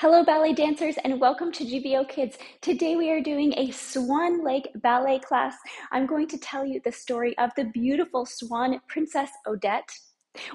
Hello, ballet dancers, and welcome to GVO Kids. Today we are doing a Swan Lake ballet class. I'm going to tell you the story of the beautiful swan Princess Odette.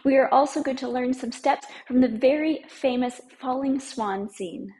We are also going to learn some steps from the very famous falling swan scene.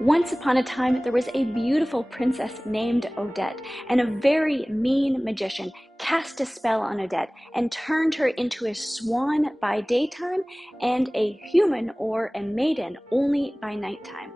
Once upon a time, there was a beautiful princess named Odette, and a very mean magician cast a spell on Odette and turned her into a swan by daytime and a human or a maiden only by nighttime.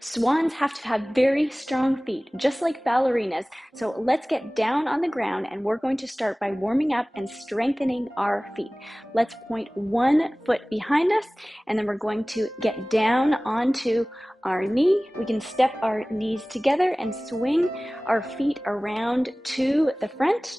Swans have to have very strong feet, just like ballerinas. So let's get down on the ground and we're going to start by warming up and strengthening our feet. Let's point one foot behind us and then we're going to get down onto our knee. We can step our knees together and swing our feet around to the front.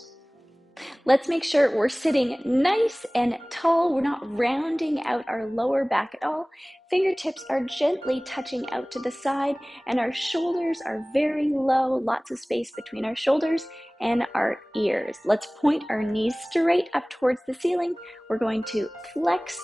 Let's make sure we're sitting nice and tall. We're not rounding out our lower back at all. Fingertips are gently touching out to the side, and our shoulders are very low, lots of space between our shoulders and our ears. Let's point our knees straight up towards the ceiling. We're going to flex,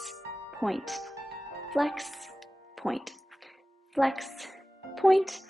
point, flex, point, flex, point,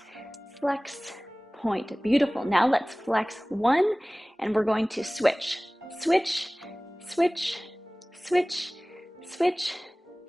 flex, point. Beautiful. Now let's flex one and we're going to switch. Switch, switch, switch, switch,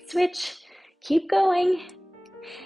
switch. Keep going.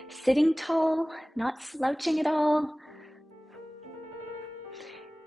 Sitting tall, not slouching at all.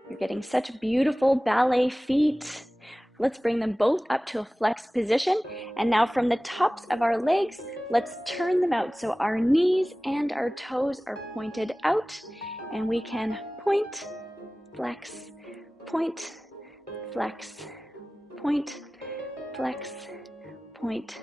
You're getting such beautiful ballet feet. Let's bring them both up to a flex position. And now from the tops of our legs, let's turn them out so our knees and our toes are pointed out and we can point, flex, point, flex, point, flex, point,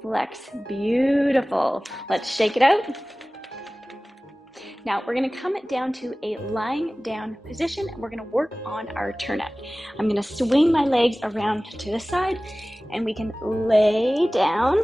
flex. Beautiful. Let's shake it out. Now we're gonna come down to a lying down position and we're gonna work on our turn up. I'm gonna swing my legs around to the side and we can lay down.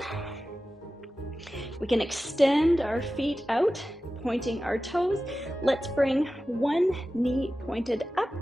We can extend our feet out, pointing our toes. Let's bring one knee pointed up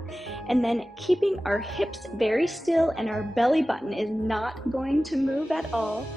and then keeping our hips very still and our belly button is not going to move at all.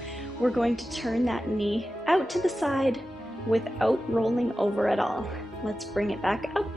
We're going to turn that knee out to the side without rolling over at all. Let's bring it back up,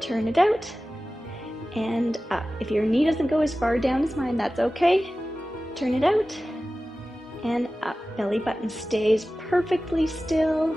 turn it out, and up. If your knee doesn't go as far down as mine, that's okay. Turn it out and up. Belly button stays perfectly still.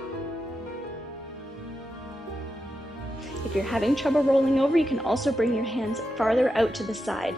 If you're having trouble rolling over, you can also bring your hands farther out to the side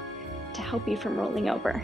to help you from rolling over.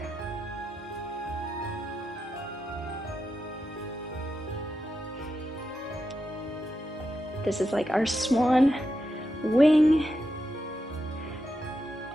This is like our swan wing.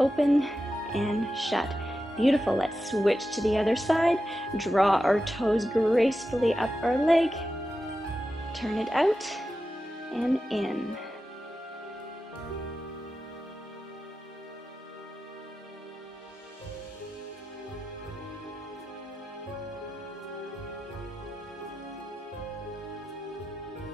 Open and shut. Beautiful. Let's switch to the other side. Draw our toes gracefully up our leg. Turn it out and in.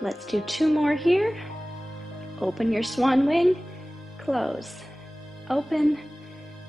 Let's do two more here. Open your swan wing, close, open,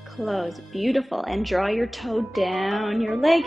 close. Beautiful. And draw your toe down your leg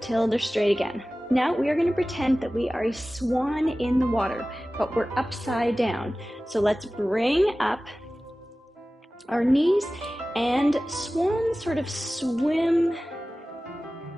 till they're straight again. Now we are going to pretend that we are a swan in the water, but we're upside down. So let's bring up our knees and swans sort of swim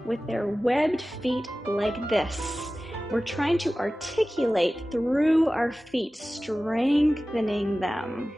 with their webbed feet like this. We're trying to articulate through our feet, strengthening them.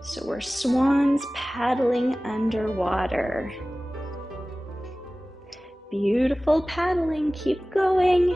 So we're swans paddling underwater. Beautiful paddling, keep going.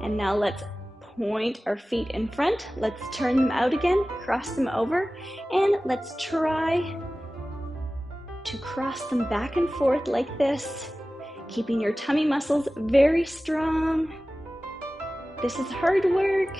And now let's point our feet in front. Let's turn them out again, cross them over, and let's try to cross them back and forth like this, keeping your tummy muscles very strong. This is hard work.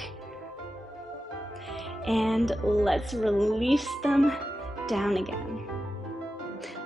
And let's release them down again.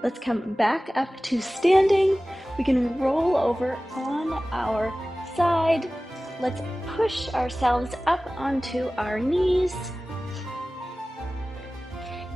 Let's come back up to standing. We can roll over on our side. Let's push ourselves up onto our knees.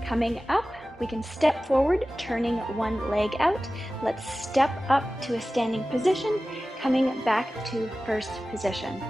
Coming up, we can step forward, turning one leg out. Let's step up to a standing position, coming back to first position.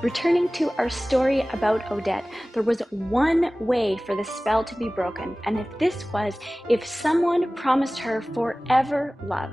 Returning to our story about Odette, there was one way for the spell to be broken, and if this was if someone promised her forever love.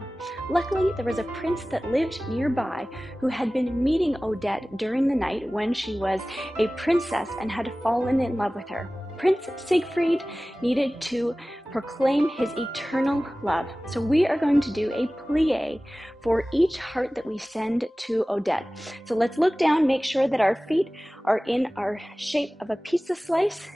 Luckily, there was a prince that lived nearby who had been meeting Odette during the night when she was a princess and had fallen in love with her. Prince Siegfried needed to proclaim his eternal love. So we are going to do a plie for each heart that we send to Odette. So let's look down, make sure that our feet are in our shape of a pizza slice.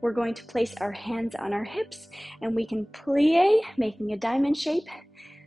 We're going to place our hands on our hips and we can plie, making a diamond shape.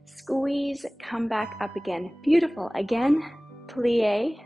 Squeeze, come back up again. Beautiful. Again, plie,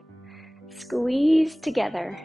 squeeze together,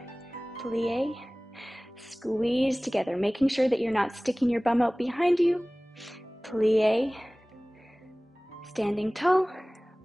plie, Squeeze together, making sure that you're not sticking your bum out behind you. Plie, standing tall,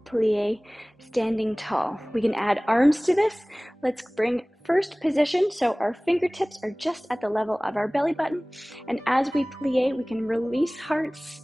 plie, standing tall. We can add arms to this. Let's bring first position so our fingertips are just at the level of our belly button. And as we plie, we can release hearts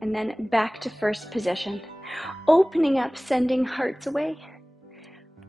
and then back to first position. Opening up, sending hearts away.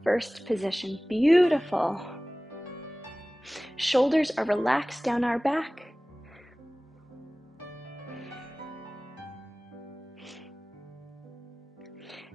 First position, beautiful. Shoulders are relaxed down our back.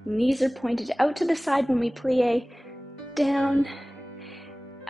Knees are pointed out to the side when we plie. Down,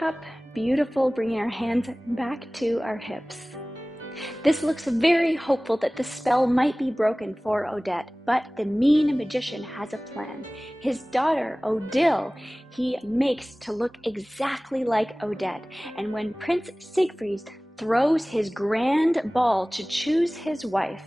up, beautiful, bringing our hands back to our hips. This looks very hopeful that the spell might be broken for Odette, but the mean magician has a plan. His daughter, Odile, he makes to look exactly like Odette, and when Prince Siegfried throws his grand ball to choose his wife,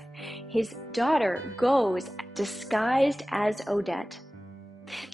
his daughter goes disguised as Odette.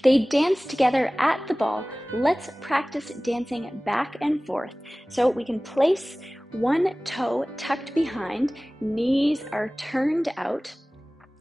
They dance together at the ball. Let's practice dancing back and forth so we can place one toe tucked behind, knees are turned out,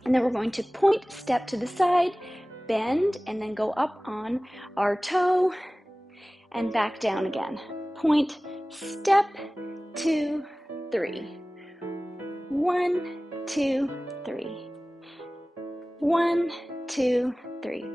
and then we're going to point, step to the side, bend, and then go up on our toe and back down again. Point, step, two, three. One, two, three. One, two, three.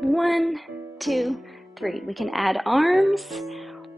One, two, three. We can add arms.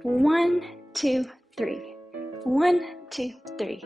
One, two, three. One, two, three.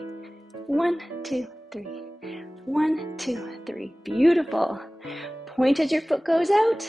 One, two, three. One, two, three. Beautiful. Point as your foot goes out.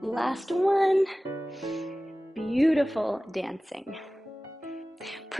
Last one. Beautiful dancing.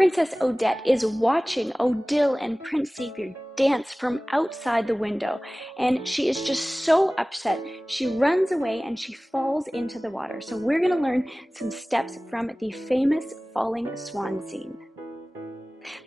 Princess Odette is watching Odile and Prince Siegfried dance from outside the window, and she is just so upset. She runs away and she falls into the water. So, we're going to learn some steps from the famous falling swan scene.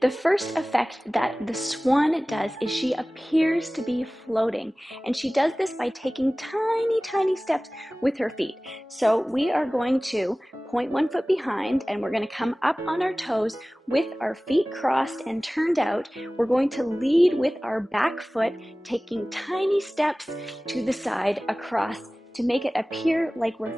The first effect that the swan does is she appears to be floating, and she does this by taking tiny, tiny steps with her feet. So we are going to point one foot behind, and we're going to come up on our toes with our feet crossed and turned out. We're going to lead with our back foot, taking tiny steps to the side across to make it appear like we're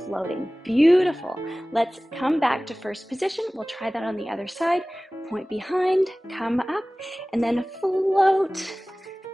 floating. Beautiful. Let's come back to first position. We'll try that on the other side. Point behind, come up, and then float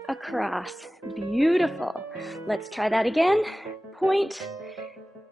across. Beautiful. Let's try that again. Point,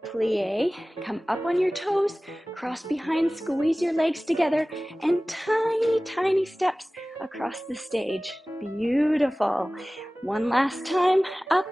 plie, come up on your toes, cross behind, squeeze your legs together, and tiny, tiny steps across the stage. Beautiful. One last time, up,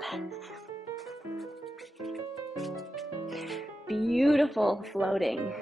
beautiful floating.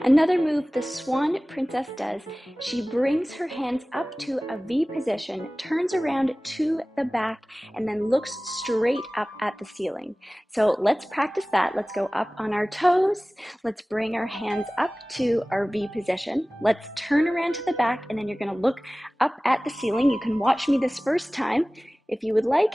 Another move the swan princess does, she brings her hands up to a V position, turns around to the back, and then looks straight up at the ceiling. So let's practice that. Let's go up on our toes. Let's bring our hands up to our V position. Let's turn around to the back, and then you're going to look up at the ceiling. You can watch me this first time if you would like.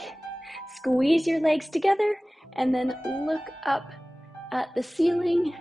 Squeeze your legs together and then look up at the ceiling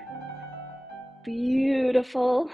Beautiful.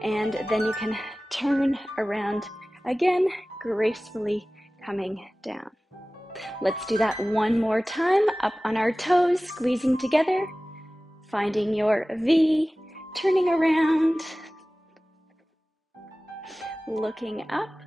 And then you can turn around again, gracefully coming down. Let's do that one more time. Up on our toes, squeezing together, finding your V, turning around, looking up,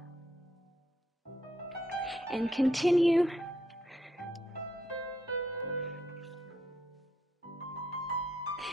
and continue.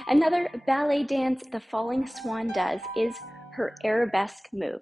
Another ballet dance the falling swan does is her arabesque move.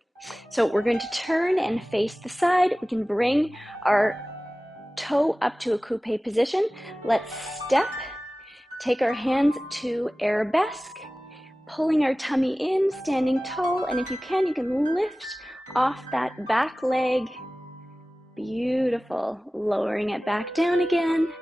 So we're going to turn and face the side. We can bring our toe up to a coupe position. Let's step, take our hands to arabesque, pulling our tummy in, standing tall. And if you can, you can lift off that back leg. Beautiful. Lowering it back down again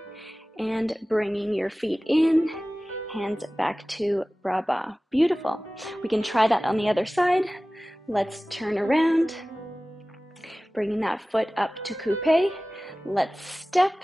and bringing your feet in, hands back to bras bas. Beautiful. We can try that on the other side. Let's turn around, bringing that foot up to coupe. Let's step,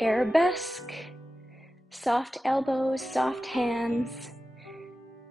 arabesque, soft elbows, soft hands,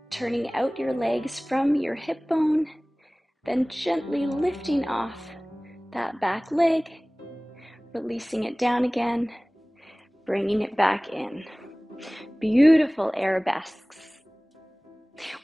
turning out your legs from your hip bone, then gently lifting off that back leg, releasing it down again, bringing it back in. Beautiful arabesques.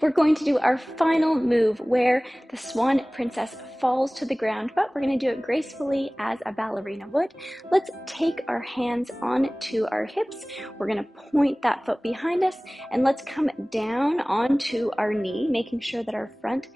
We're going to do our final move where the swan princess falls to the ground, but we're going to do it gracefully as a ballerina would. Let's take our hands onto our hips. We're going to point that foot behind us and let's come down onto our knee, making sure that our front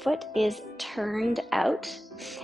foot is turned out.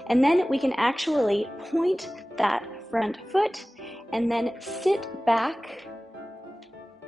And then we can actually point that front foot and then sit back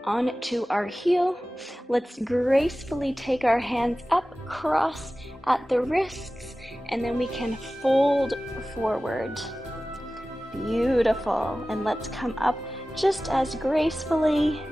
onto our heel. Let's gracefully take our hands up, cross at the wrists, and then we can fold forward. Beautiful. And let's come up just as gracefully.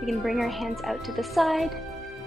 We can bring our hands out to the side,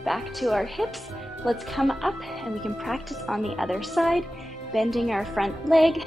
back to our hips. Let's come up and we can practice on the other side, bending our front leg,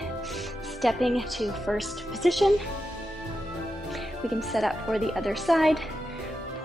stepping to first position. We can set up for the other side,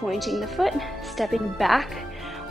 pointing the foot, stepping back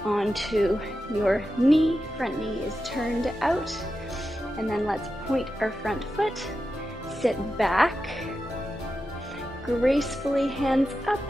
onto your knee. Front knee is turned out. And then let's point our front foot, sit back, gracefully hands up,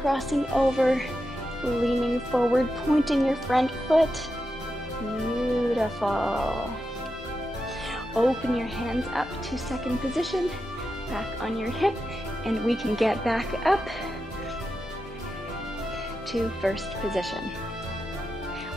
crossing over, leaning forward, pointing your front foot. Beautiful. Open your hands up to second position, back on your hip, and we can get back up to first position.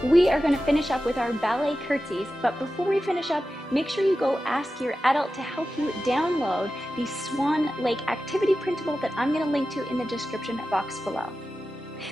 We are going to finish up with our ballet curtsies, but before we finish up, make sure you go ask your adult to help you download the Swan Lake activity printable that I'm going to link to in the description box below.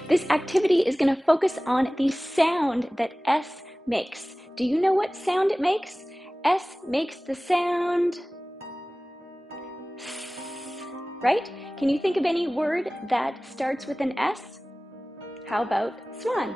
This activity is going to focus on the sound that S makes. Do you know what sound it makes? S makes the sound right? Can you think of any word that starts with an S? How about swan?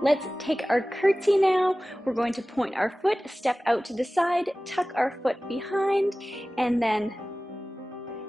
Let's take our curtsy now. We're going to point our foot, step out to the side, tuck our foot behind, and then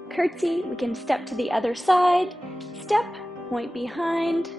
curtsy. We can step to the other side, step, point behind,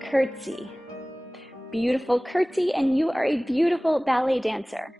curtsy. Beautiful curtsy, and you are a beautiful ballet dancer.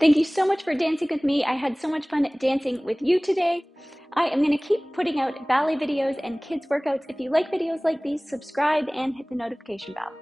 Thank you so much for dancing with me. I had so much fun dancing with you today. I am going to keep putting out ballet videos and kids workouts. If you like videos like these, subscribe and hit the notification bell.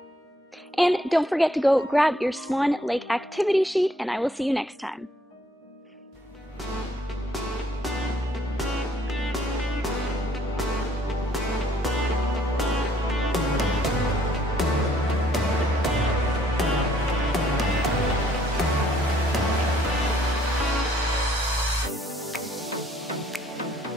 And don't forget to go grab your Swan Lake activity sheet, and I will see you next time.